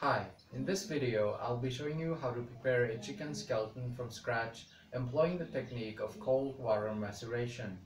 Hi, in this video I'll be showing you how to prepare a chicken skeleton from scratch employing the technique of cold water maceration.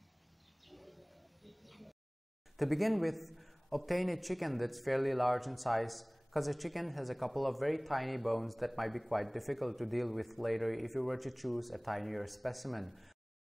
To begin with, obtain a chicken that's fairly large in size because a chicken has a couple of very tiny bones that might be quite difficult to deal with later if you were to choose a tinier specimen.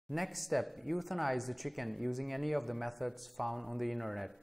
Next step, euthanize the chicken using any of the methods found on the internet.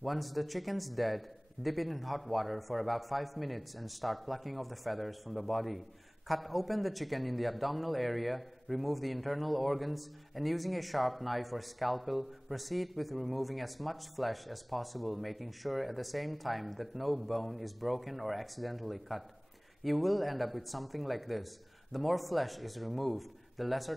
Once the chicken's dead, dip it in hot water for about 5 minutes and start plucking off the feathers from the body. Cut open the chicken in the abdominal area, remove the internal organs, and using a sharp knife or scalpel, proceed with removing as much flesh as possible, making sure at the same time that no bone is broken or accidentally cut. You will end up with something like this. The more flesh is removed, the lesser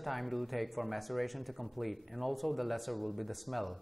time it will take for maceration to complete, and also the lesser will be the smell.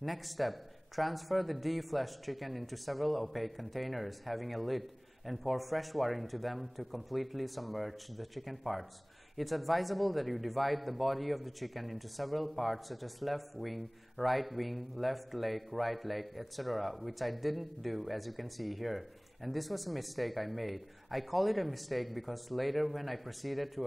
Next step, transfer the defleshed chicken into several opaque containers having a lid and pour fresh water into them to completely submerge the chicken parts. It's advisable that you divide the body of the chicken into several parts such as left wing, right wing, left leg, right leg, etc. which I didn't do as you can see here. And this was a mistake I made. I call it a mistake because later when I proceeded to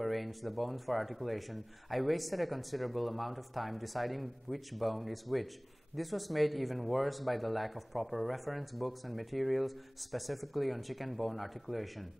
arrange the bones for articulation, I wasted a considerable amount of time deciding which bone is which. This was made even worse by the lack of proper reference books and materials specifically on chicken bone articulation.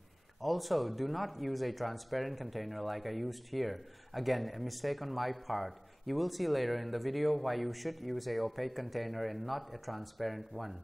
Also, do not use a transparent container like I used here. Again, a mistake on my part. You will see later in the video why you should use a opaque container and not a transparent one.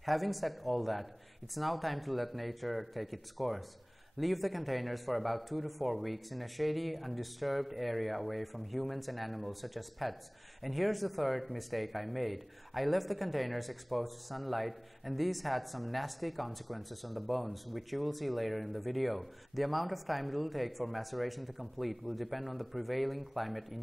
Having said all that, it's now time to let nature take its course. Leave the containers for about 2 to 4 weeks in a shady, undisturbed area away from humans and animals such as pets. And here's the third mistake I made. I left the containers exposed to sunlight and these had some nasty consequences on the bones which you will see later in the video. The amount of time it will take for maceration to complete will depend on the prevailing climate in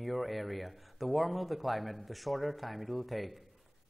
your area. The warmer the climate, the shorter time it will take.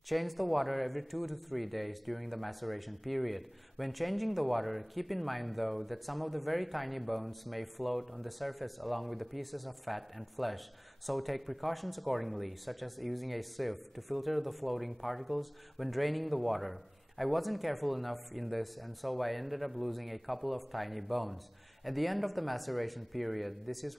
Change the water every 2 to 3 days during the maceration period. When changing the water, keep in mind though that some of the very tiny bones may float on the surface along with the pieces of fat and flesh, so take precautions accordingly, such as using a sieve to filter the floating particles when draining the water. I wasn't careful enough in this and so I ended up losing a couple of tiny bones. At the end of the maceration period, this is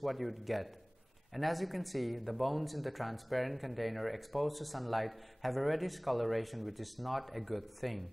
what you'd get. And as you can see, the bones in the transparent container exposed to sunlight have a reddish coloration which is not a good thing.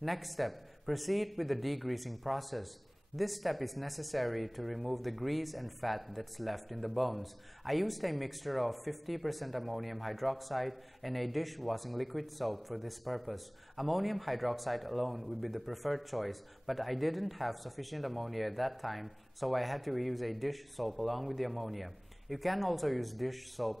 Next step, proceed with the degreasing process. This step is necessary to remove the grease and fat that's left in the bones. I used a mixture of 50% ammonium hydroxide and a dishwashing liquid soap for this purpose. Ammonium hydroxide alone would be the preferred choice, but I didn't have sufficient ammonia at that time, so I had to use a dish soap along with the ammonia. You can also use dish soap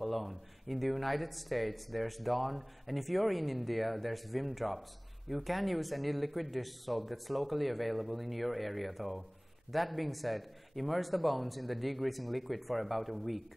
alone. In the United States, there's Dawn, and if you're in India, there's Vim Drops. You can use any liquid dish soap that's locally available in your area though. That being said, immerse the bones in the degreasing liquid for about a week.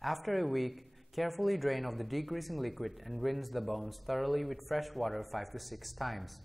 After a week, carefully drain off the degreasing liquid and rinse the bones thoroughly with fresh water 5 to 6 times.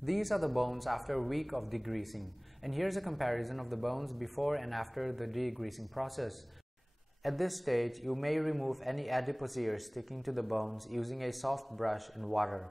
These are the bones after a week of degreasing, and here's a comparison of the bones before and after the degreasing process. At this stage, you may remove any adipocere sticking to the bones using a soft brush and water.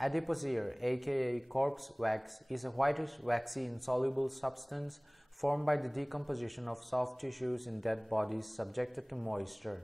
Adipocere, aka corpse wax, is a whitish waxy insoluble substance formed by the decomposition of soft tissues in dead bodies subjected to moisture.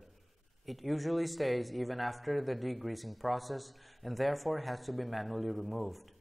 It usually stays even after the degreasing process and therefore has to be manually removed.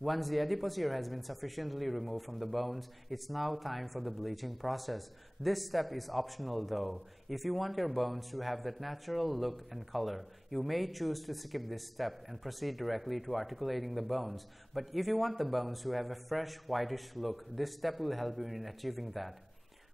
Once the adipocere has been sufficiently removed from the bones, it's now time for the bleaching process. This step is optional though. If you want your bones to have that natural look and color, you may choose to skip this step and proceed directly to articulating the bones. But if you want the bones to have a fresh whitish look, this step will help you in achieving that.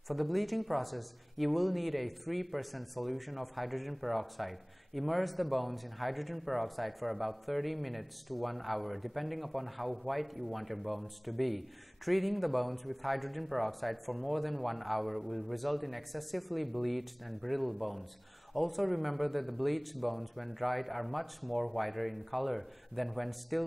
For the bleaching process, you will need a 3% solution of hydrogen peroxide. Immerse the bones in hydrogen peroxide for about 30 minutes to 1 hour depending upon how white you want your bones to be. Treating the bones with hydrogen peroxide for more than 1 hour will result in excessively bleached and brittle bones. Also remember that the bleached bones when dried are much more whiter in color than when still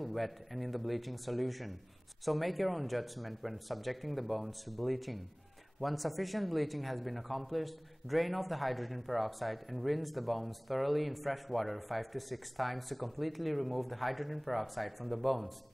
wet and in the bleaching solution. So make your own judgment when subjecting the bones to bleaching. Once sufficient bleaching has been accomplished, drain off the hydrogen peroxide and rinse the bones thoroughly in fresh water 5 to 6 times to completely remove the hydrogen peroxide from the bones.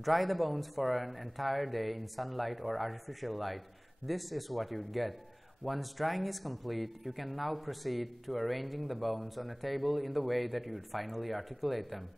Dry the bones for an entire day in sunlight or artificial light. This is what you'd get. Once drying is complete, you can now proceed to arranging the bones on a table in the way that you'd finally articulate them.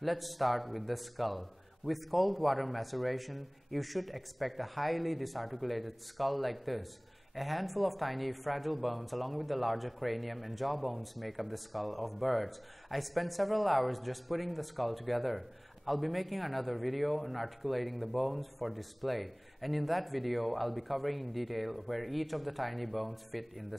Let's start with the skull. With cold water maceration, you should expect a highly disarticulated skull like this. A handful of tiny fragile bones along with the larger cranium and jaw bones make up the skull of birds. I spent several hours just putting the skull together. I'll be making another video on articulating the bones for display and in that video I'll be covering in detail where each of the tiny bones fit in the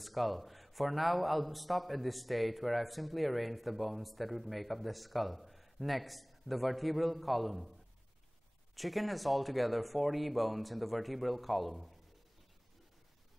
skull. For now I'll stop at this stage where I've simply arranged the bones that would make up the skull. Next, the vertebral column. Chicken has altogether 40 bones in the vertebral column.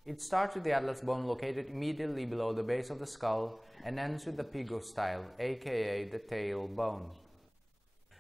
It starts with the atlas bone located immediately below the base of the skull and ends with the pygostyle, aka the tail bone.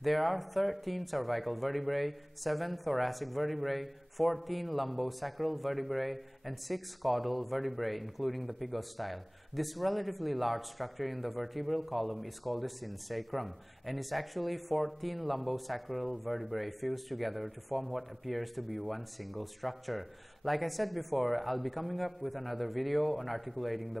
There are 13 cervical vertebrae, 7 thoracic vertebrae, 14 lumbosacral vertebrae, and 6 caudal vertebrae including the pygostyle. This relatively large structure in the vertebral column is called the synsacrum and is actually 14 lumbosacral vertebrae fused together to form what appears to be one single structure. Like I said before, I'll be coming up with another video on articulating the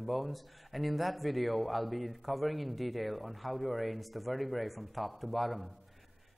bones and in that video I'll be covering in detail on how to arrange the vertebrae from top to bottom.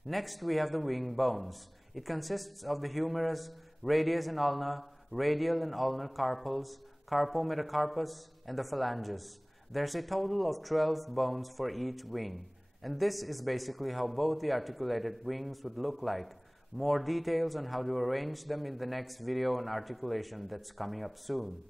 Next, we have the wing bones. It consists of the humerus, radius and ulna, radial and ulnar carpals, carpometacarpus, and the phalanges. There's a total of 12 bones for each wing. And this is basically how both the articulated wings would look like. More details on how to arrange them in the next video on articulation that's coming up soon.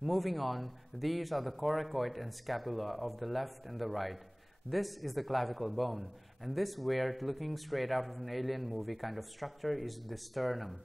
Moving on, these are the coracoid and scapula of the left and the right. This is the clavicle bone and this weird looking straight out of an alien movie kind of structure is the sternum.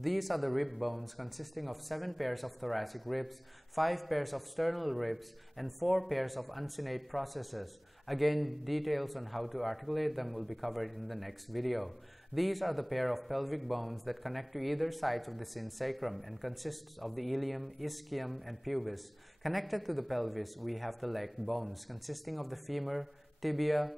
These are the rib bones consisting of 7 pairs of thoracic ribs, 5 pairs of sternal ribs, and 4 pairs of uncinate processes. Again, details on how to articulate them will be covered in the next video. These are the pair of pelvic bones that connect to either sides of the synsacrum and consists of the ilium, ischium, and pubis. Connected to the pelvis, we have the leg bones consisting of the femur, tibia,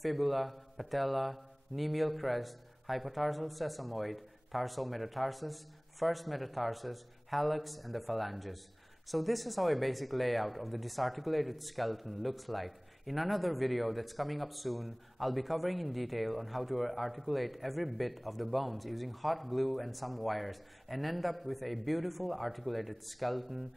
fibula, patella, cnemial crest, hypotarsal sesamoid, tarsometatarsus, first metatarsus, hallux, and the phalanges. So this is how a basic layout of the disarticulated skeleton looks like. In another video that's coming up soon, I'll be covering in detail on how to articulate every bit of the bones using hot glue and some wires and end up with a beautiful articulated skeleton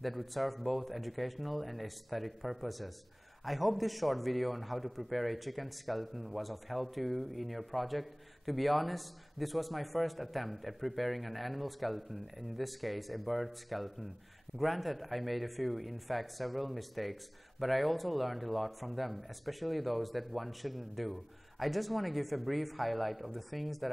that would serve both educational and aesthetic purposes. I hope this short video on how to prepare a chicken skeleton was of help to you in your project. To be honest, this was my first attempt at preparing an animal skeleton, in this case a bird skeleton. Granted, I made a few, in fact several mistakes, but I also learned a lot from them, especially those that one shouldn't do. I just want to give a brief highlight of the things that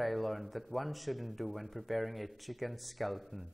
I learned that one shouldn't do when preparing a chicken skeleton.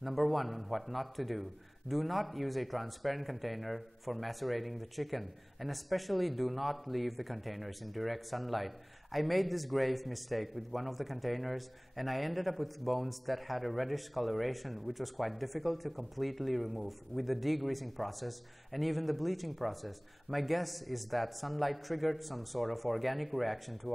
Number one, what not to do. Do not use a transparent container for macerating the chicken and especially do not leave the containers in direct sunlight. I made this grave mistake with one of the containers and I ended up with bones that had a reddish coloration which was quite difficult to completely remove with the degreasing process and even the bleaching process. My guess is that sunlight triggered some sort of organic reaction to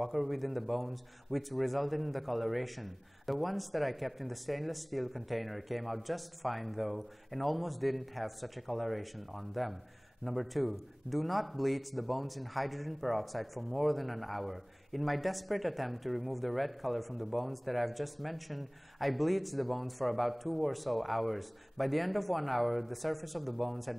occur within the bones which resulted in the coloration. The ones that I kept in the stainless steel container came out just fine though and almost didn't have such a coloration on them. Number 2. Do not bleach the bones in hydrogen peroxide for more than an hour. In my desperate attempt to remove the red color from the bones that I've just mentioned, I bleached the bones for about 2 or so hours. By the end of 1 hour, the surface of the bones had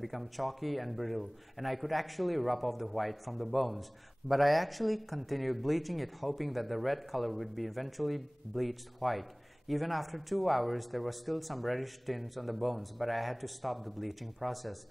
become chalky and brittle, and I could actually rub off the white from the bones. But I actually continued bleaching it hoping that the red color would be eventually bleached white. Even after two hours, there was still some reddish tints on the bones, but I had to stop the bleaching process.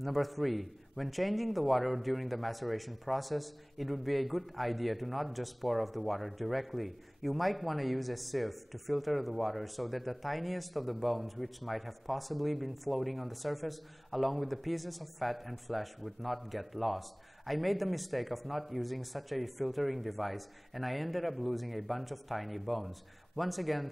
Number three, when changing the water during the maceration process, it would be a good idea to not just pour off the water directly. You might want to use a sieve to filter the water so that the tiniest of the bones which might have possibly been floating on the surface along with the pieces of fat and flesh would not get lost. I made the mistake of not using such a filtering device and I ended up losing a bunch of tiny bones. Once again,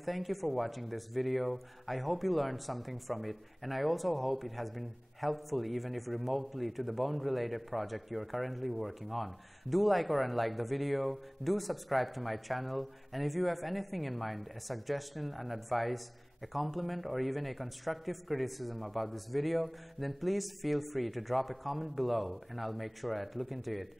thank you for watching this video. I hope you learned something from it and I also hope it has been helpful even if remotely to the bone related project you are currently working on. Do like or unlike the video, do subscribe to my channel and if you have anything in mind, a suggestion, an advice, a compliment or even a constructive criticism about this video, then please feel free to drop a comment below and I'll make sure I look into it.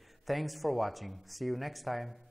Thanks for watching. See you next time.